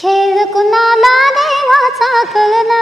खेळ कुणाला देवाचा कळना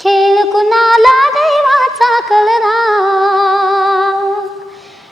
खेळ कुणाला देवाचा कळना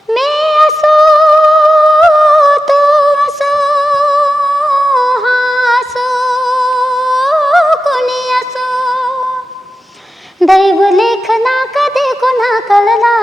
मी असो तू असो हा असो कोणी असो. दैव लेखना कधी कुणा कळला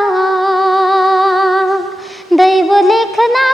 दैव लेखना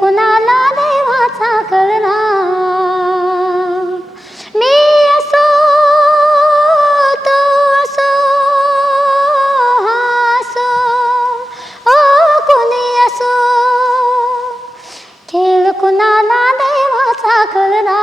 कुणाला देवाचा कळला मी असो तू असो हा असो ओ कुणी असो खेळ कुणाला देवाचा कळला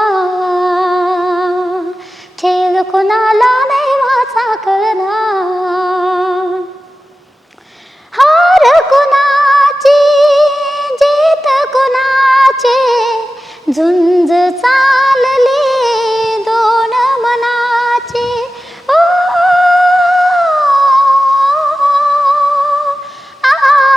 खेळ कुणाला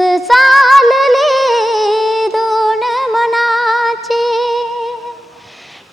चालले दोन मनाचे.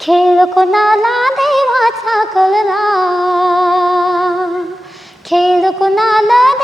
खेळ कोणाला देवाचा कळला खेळ कोणाला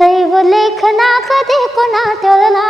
दैव लेखना कधी कुणा टळला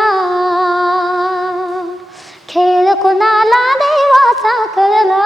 खेळ कुणाला देवाचा कळला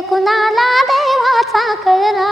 खेळ कुणाला देवाचा कळला?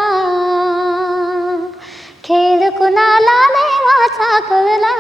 खेळ कुणाला देवाचा कळला?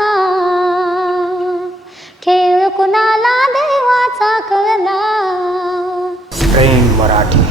खेळ कुणाला देवाचा कळला? मराठी.